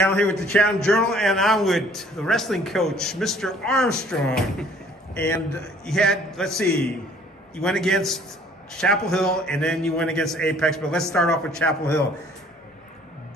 Down here with the Chatham Journal, and I'm with the wrestling coach, Mr. Armstrong. and you had, let's see, you went against Chapel Hill, and then you went against Apex. But let's start off with Chapel Hill.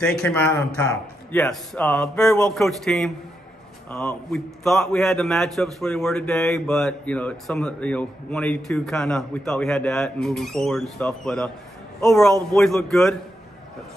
They came out on top. Yes, uh, very well coached team. Uh, we thought we had the matchups where they were today, but you know, some you know, 182 kind of we thought we had that and moving forward and stuff. But uh, overall, the boys look good.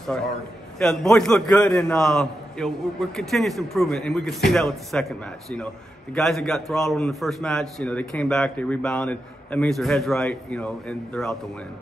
Sorry. Yeah, the boys look good, and uh, you know, we're, we're, continuous improvement, and we could see that with the second match. You know, the guys that got throttled in the first match, you know, they came back, they rebounded. That means their head's right, you know, and they're out to win.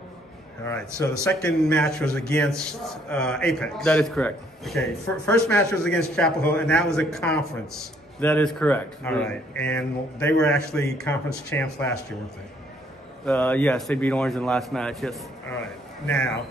All right. So the second match was against uh, Apex. That is correct. Okay. first match was against Chapel Hill, and that was a conference. That is correct. All right. And they were actually conference champs last year, weren't they? Uh, yes, they beat Orange in the last match. Yes. All right. Now,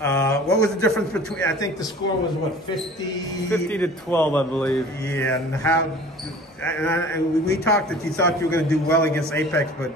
uh, what was the difference between? I think the score was what 50. 50 to 12, I believe. Yeah, and how? And, I, and we talked that you thought you were going to do well against Apex, but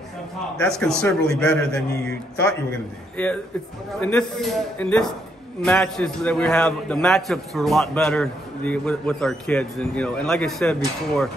that's considerably better than you thought you were going to do. Yeah, in this in this matches that we have, the matchups were a lot better the, with, with our kids, and you know, and like I said before,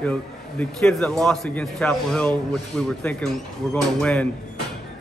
you know, the kids that lost against Chapel Hill, which we were thinking we're going to win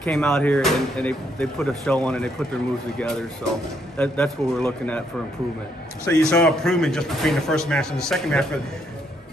came out here and, and, they, they put a show on and they put their moves together. So that, that's what we're looking at for improvement. So you saw improvement just between the first match and the second match, but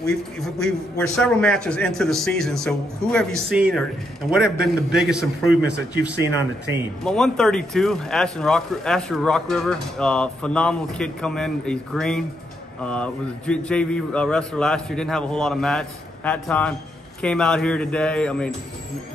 we've, we've, we're several matches into the season. So who have you seen or and what have been the biggest improvements that you've seen on the team? Well, 132, Asher Rock, Asher Rock River, uh, phenomenal kid come in. He's green. Uh, was a JV uh, wrestler last year. Didn't have a whole lot of mats at time. Came out here today. I mean,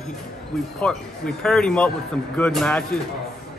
he, we par we paired him up with some good matches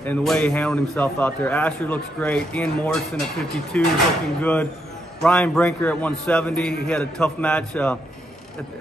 and the way he handled himself out there. Asher looks great. Ian Morrison at 52 is looking good. Ryan Brinker at 170. He had a tough match uh,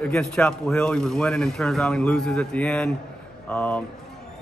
against Chapel Hill. He was winning and turns around and loses at the end. Um,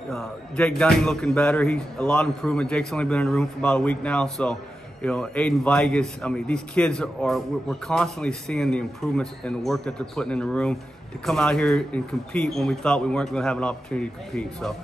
uh, Jake Dunning looking better. He's a lot of improvement. Jake's only been in the room for about a week now, so you know, Aiden Vigas. I mean, these kids are we're constantly seeing the improvements and the work that they're putting in the room to come out here and compete when we thought we weren't going to have an opportunity to compete. So,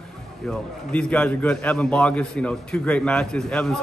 you know, these guys are good. Evan Bogus, you know, two great matches. Evans,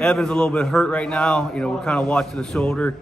Evan's a little bit hurt right now. You know, we're kind of watching the shoulder.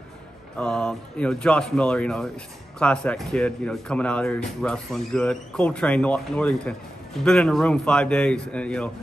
Um, you know, Josh Miller, you know, class act kid, you know, coming out here wrestling good. Coltrane Northington, he's been in the room five days and, you know,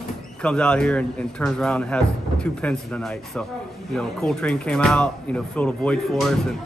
comes out here and, and turns around and has two pins tonight. So, you know, Coltrane came out, you know, filled a void for us and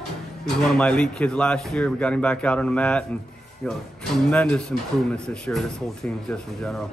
he was one of my elite kids last year. We got him back out on the mat, and you know, tremendous improvements this year. This whole team, just in general.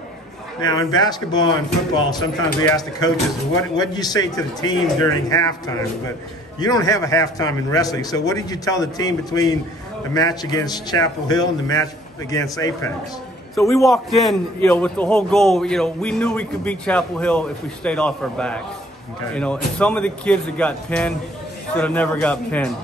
Now, in basketball and football, sometimes we ask the coaches, "What what did you say to the team during halftime?" But you don't have a halftime in wrestling. So, what did you tell the team between the match against Chapel Hill and the match against Apex? So we walked in, you know, with the whole goal. You know, we knew we could beat Chapel Hill if we stayed off our backs. Okay. You know, and some of the kids that got pinned should have never got pinned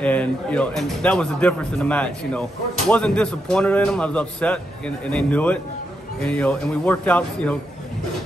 and you know, and that was the difference in the match. You know, wasn't disappointed in them. I was upset, and, and they knew it. And you know, and we worked out, you know,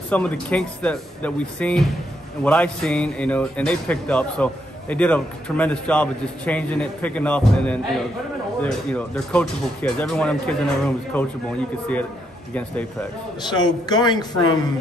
some of the kinks that that we've seen and what I've seen, you know, and they picked up. So they did a tremendous job of just changing it, picking up, and then you know, they're you know they're coachable kids. Every one of them kids in the room is coachable, and you can see it against Apex. So going from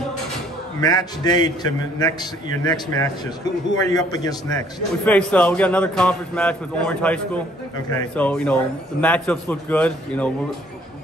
match day to next your next matches, who, who are you up against next? We face uh, we got another conference match with Orange High School. Okay. So you know the matchups look good. You know we're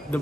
the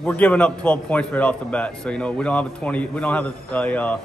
we're giving up 12 points right off the bat. So you know we don't have a 20 we don't have a a, uh,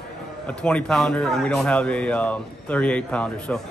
a 20 pounder and we don't have a um, 38 pounder. So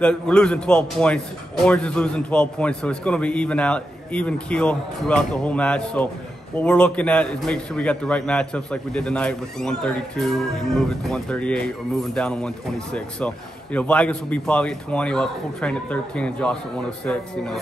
that we're losing 12 points. Orange is losing 12 points. So it's going to be even out even keel throughout the whole match. So what we're looking at is make sure we got the right matchups like we did tonight with the 132 and move it to 138 or moving down to 126. So, you know, Vargas will be probably at 20, we'll have Coltrane at 13 and Josh at 106. You know,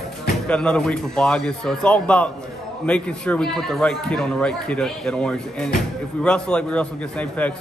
got another week with Vargas. So it's all about making sure we put the right kid on the right kid at, at, Orange. And if we wrestle like we wrestle against Apex,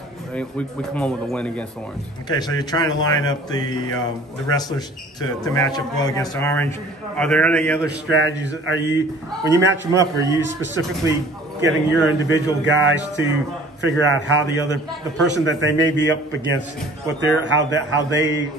we, we come home with a win against Orange. Okay, so you're trying to line up the um, the wrestlers to, to match up well against Orange. Are there any other strategies? Are you when you match them up? Are you specifically getting your individual guys to figure out how the other the person that they may be up against what they're how that how they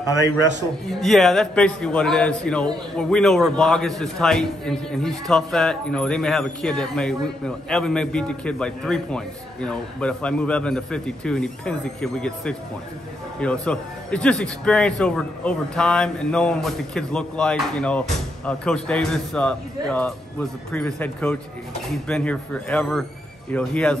how they wrestle? Yeah, that's basically what it is. You know, we know where Bogus is tight and, and he's tough at. You know, they may have a kid that may, you know, Evan may beat the kid by three points. You know, but if I move Evan to 52 and he pins the kid, we get six points. You know, so it's just experience over over time and knowing what the kids look like. You know, uh, Coach Davis uh, uh, was the previous head coach. He's been here forever. You know, he has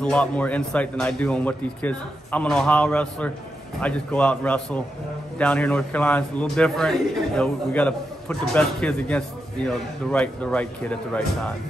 a lot more insight than I do on what these kids. I'm an Ohio wrestler. I just go out and wrestle. Down here in North Carolina, it's a little different. You know, we got to put the best kids against you know the right the right kid at the right time.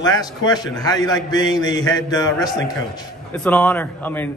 Last question: How do you like being the head uh, wrestling coach? It's an honor. I mean,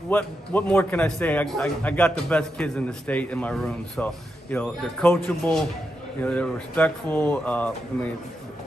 what what more can I say? I, I, I got the best kids in the state in my room, so you know they're coachable. You know, they're respectful. Uh, I mean,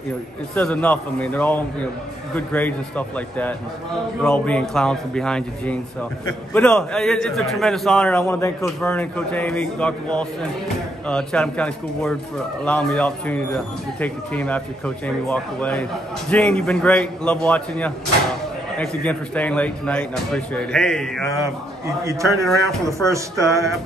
you know, it says enough. I mean, they're all you know good grades and stuff like that. And they're all being clowns from behind you, Gene. So, but no, it, it's a tremendous honor. I want to thank Coach Vernon, Coach Amy, Dr. Walston, uh, Chatham County School Board for allowing me the opportunity to, to take the team after Coach Amy walked away. Gene, you've been great. Love watching you. Uh, Thanks again for staying late tonight, and I appreciate it. Hey, uh, you, you, turned it around from the first uh, up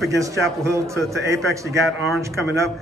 against Chapel Hill to, to Apex. You got Orange coming up.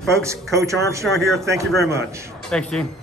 Folks, Coach Armstrong here. Thank you very much. Thanks, Gene.